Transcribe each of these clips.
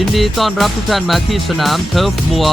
ยินดีต้อนรับทุกท่านมาที่สนามเทิร์ฟมัว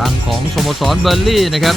รังของสโมสรเบอร์ลี่นะครับ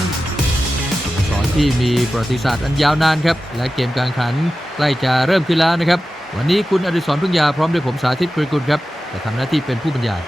สอนที่มีประวัติศาสตร์อันยาวนานครับ และเกมการขันใกล้จะเริ่มขึ้นแล้วนะครับ วันนี้คุณอดิศรพึ่งยาพร้อมด้วยผมสาธิตกรีกุลครับจะทำหน้าที่เป็นผู้บรรยาย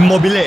มโมบิเล่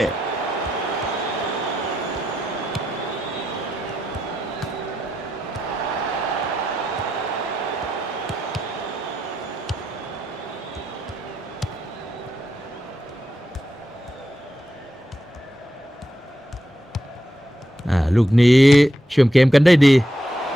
ลูกนี้เชื่อมเกมกันได้ดี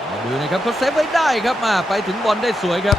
มาดูนะครับเขาเซฟไว้ได้ครับมาไปถึงบอลได้สวยครับ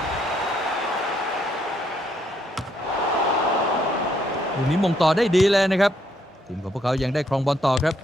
ลูกนี้มงต่อได้ดีเลยนะครับทีมของพวกเขายังได้ครองบอลต่อครับ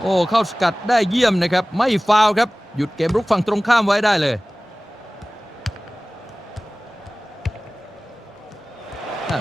โอ้เข้าสกัดได้เยี่ยมนะครับ ไม่ฟาวครับ หยุดเกมรุกฝั่งตรงข้ามไว้ได้เลย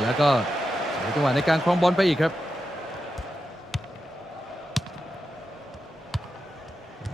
แล้วก็จังหวะในการครองบอลไปอีกครับ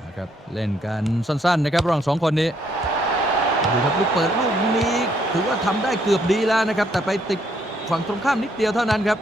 นะครับเล่นกันสั้นๆนะครับระหว่างสองคนนี้ดูครับลูกเปิดลูกนี้ถือว่าทำได้เกือบดีแล้วนะครับ แต่ไปติด ฝั่งตรงข้ามนิดเดียวเท่านั้นครับ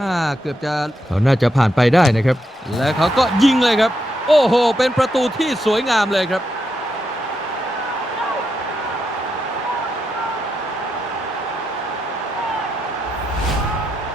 อ่าเกือบจะเขาน่าจะผ่านไปได้นะครับ และเขาก็ยิงเลยครับ โอ้โห เป็นประตูที่สวยงามเลยครับ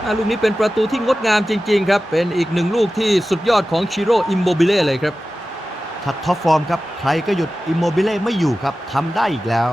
อ่าลูกนี้เป็นประตูที่งดงามจริง ๆ ครับ เป็นอีกหนึ่งลูกที่สุดยอดของชิโร่อิมโมบิเล่เลยครับชัดท็อปฟอร์มครับ ใครก็หยุดอิมโมบิเล่ไม่อยู่ครับทำได้อีกแล้ว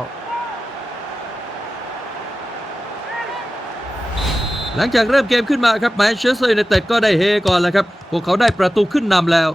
หลังจากเริ่มเกมขึ้นมาครับแมนเชสเตอร์ยูไนเต็ดก็ได้เฮก่อนแล้วครับ พวกเขาได้ประตูขึ้นนำแล้ว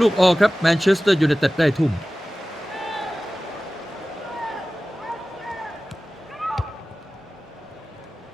ลูกออกครับแมนเชสเตอร์ยูไนเต็ดได้ทุ่ม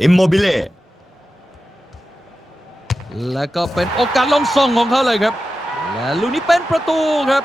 อิมโมบิเล่และก็เป็นโอกาสลงส่งของเขาเลยครับ และลูกนี้เป็นประตูครับ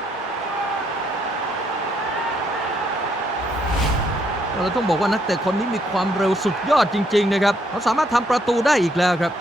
เราต้องบอกว่านักเตะคนนี้มีความเร็วสุดยอดจริง ๆ นะครับเขาสามารถทำประตูได้อีกแล้วครับ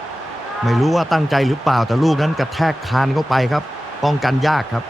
ไม่รู้ว่าตั้งใจหรือเปล่าแต่ลูกนั้นกระแทกคานเข้าไปครับ ป้องกันยากครับ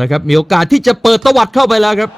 เอาละครับมีโอกาสที่จะเปิดตวัดเข้าไปแล้วครับ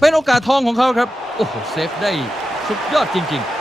เป็นโอกาสทองของเขาครับ โอ้โห เซฟได้สุดยอดจริง ๆ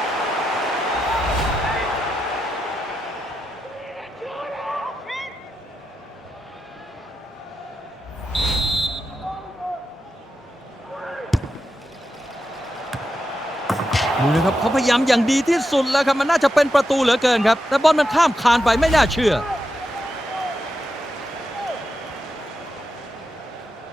ดูนะครับเขาพยายามอย่างดีที่สุดแล้วครับมันน่าจะเป็นประตูเหลือเกินครับ แต่บอลมันข้ามคานไปไม่น่าเชื่อ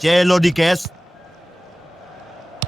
เจโรดิเกส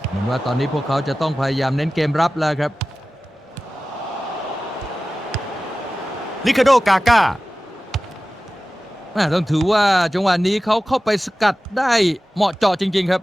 เหมือนว่าตอนนี้พวกเขาจะต้องพยายามเน้นเกมรับแล้วครับ ลิคาโดกาก้าต้องถือว่าจังหวะนี้เขาเข้าไปสกัดได้เหมาะเจาะจริง ๆ ครับ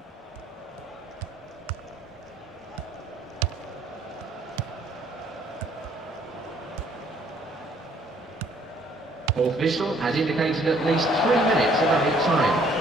โอฟิเชียล has indicated at least three minutes of added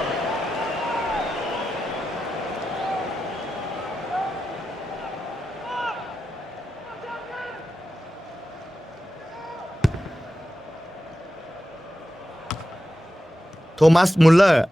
โทมัสมุลเลอร์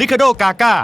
ลิคาโดกาก้า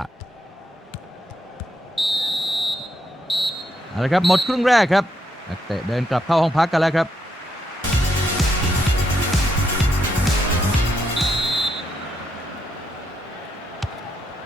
เอาละครับหมดครึ่งแรกครับนักเตะเดินกลับเข้าห้องพักกันแล้วครับ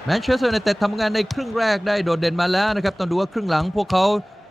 แมนเชสเตอร์ยูไนเต็ดทำงานในครึ่งแรกได้โดดเด่นมาแล้วนะครับ ต้องดูว่าครึ่งหลังพวกเขา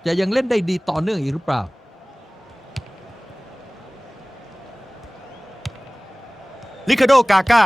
จะยังเล่นได้ดีต่อเนื่องอีกหรือเปล่า ลิคาโดกาก้า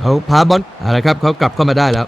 เขาพาบอลเอาละครับเขากลับเข้ามาได้แล้ว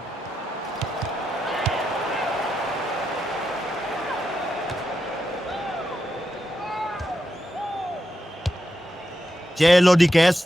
เจโรดิเกส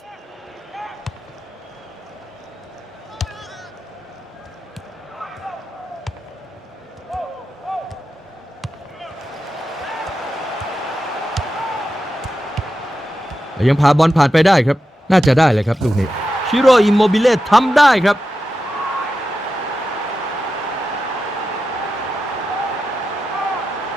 ยังพาบอลผ่านไปได้ครับ น่าจะได้เลยครับลูกนี้ชิโร่อิมโมบิเล่ทำได้ครับ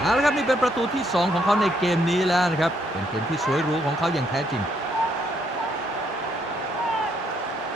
เอาละครับนี่เป็นประตูที่ 2 ของเขาในเกมนี้แล้วนะครับ เป็นเกมที่สวยหรูของเขาอย่างแท้จริง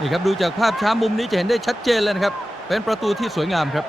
นี่ครับดูจากภาพช้ามุมนี้จะเห็นได้ชัดเจนเลยนะครับ เป็นประตูที่สวยงามครับ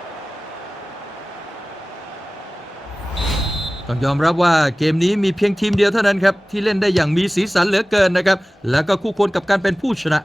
ต้องยอมรับว่าเกมนี้มีเพียงทีมเดียวเท่านั้นครับ ที่เล่นได้อย่างมีสีสันเหลือเกินนะครับ แล้วก็คู่ควรกับการเป็นผู้ชนะ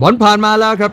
บอลผ่านมาแล้วครับ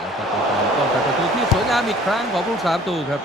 แล้วก็เป็นการป้องกันประตูที่สวยงามอีกครั้งของผู้สาประตูครับ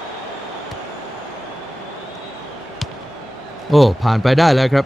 โอ้ผ่านไปได้แล้วครับ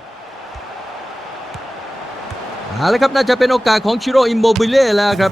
เอาละครับน่าจะเป็นโอกาสของชิโร่อิมโมบิเล่แล้วครับ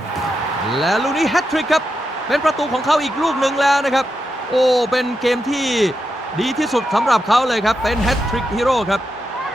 และลูกนี้แฮตทริกครับ เป็นประตูของเขาอีกลูกหนึ่งแล้วนะครับ โอ้เป็นเกมที่ดีที่สุดสำหรับเขาเลยครับ เป็นแฮตทริกฮีโร่ครับ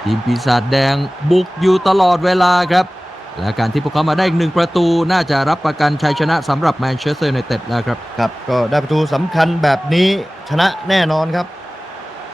ทีมปีศาจแดงบุกอยู่ตลอดเวลาครับ และการที่พวกเขามาได้อีกหนึ่งประตูน่าจะรับประกันชัยชนะสำหรับแมนเชสเตอร์ยูไนเต็ดแล้วครับ ครับ ก็ได้ประตูสำคัญแบบนี้ชนะแน่นอนครับ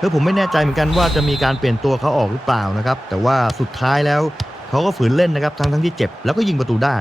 คือผมไม่แน่ใจเหมือนกันว่าจะมีการเปลี่ยนตัวเขาออกหรือเปล่านะครับ แต่ว่าสุดท้ายแล้วเขาก็ฝืนเล่นนะครับทั้งทั้งที่เจ็บแล้วก็ยิงประตูได้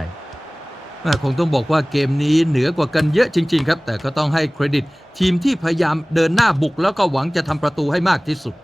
อ่าคงต้องบอกว่าเกมนี้เหนือกว่ากันเยอะจริง ๆ ครับ แต่ก็ต้องให้เครดิต ทีมที่พยายามเดินหน้าบุก แล้วก็หวังจะทำประตูให้มากที่สุด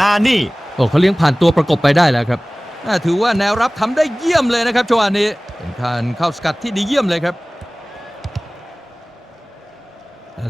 นานี่โอ้เขาเลี้ยงผ่านตัวประกบไปได้แล้วครับอ่าถือว่าแนวรับทำได้เยี่ยมเลยนะครับจังหวะนี้เป็นการเข้าสกัดที่ดีเยี่ยมเลยครับและ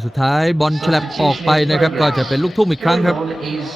สุดท้ายบอลฉลับออกไปนะครับก็จะเป็นลูกทุ่มอีกครั้งครับ On is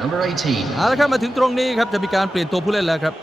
number 18. เอาละครับมาถึงตรงนี้ครับจะมีการเปลี่ยนตัวผู้เล่นแล้วครับ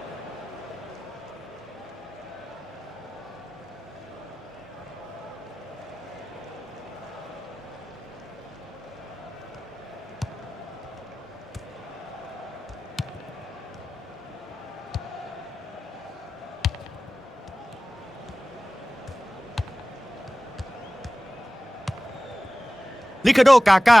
ลิคาโดกาก้า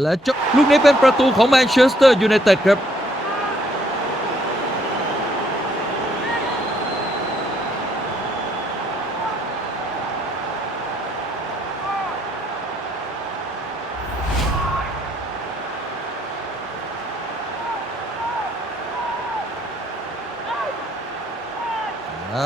และจลูกนี้เป็นประตูของแมนเชสเตอร์ยูไนเต็ดครับ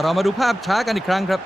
เรามาดูภาพช้ากันอีกครั้งครับ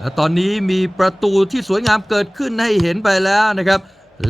และตอนนี้มีประตูที่สวยงามเกิดขึ้นให้เห็นไปแล้วนะครับ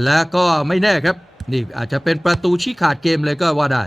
และก็ไม่แน่ครับ นี่อาจจะเป็นประตูชี้ขาดเกมเลยก็ว่าได้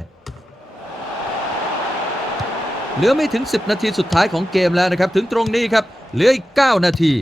เหลือไม่ถึง 10 นาทีสุดท้ายของเกมแล้วนะครับ ถึงตรงนี้ครับเหลืออีก 9 นาที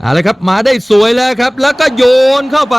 เอาละครับมาได้สวยแล้วครับ แล้วก็โยนเข้าไป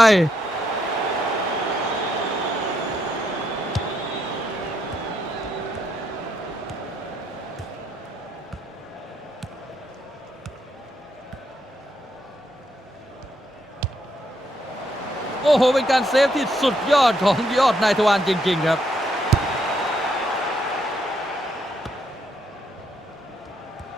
โอ้โห เป็นการเซฟที่สุดยอดของยอดนายทวารจริง ๆ ครับ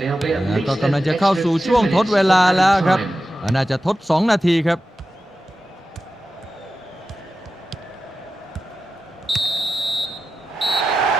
แล้ว least ก็ an กำลังจะเข้า extra สู่ two ช่วงทด minutes เวลา of added แล้วครับ time. น่าจะทด 2 นาทีครับ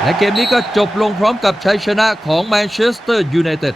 และเกมนี้ก็จบลงพร้อมกับชัยชนะของแมนเชสเตอร์ยูไนเต็ด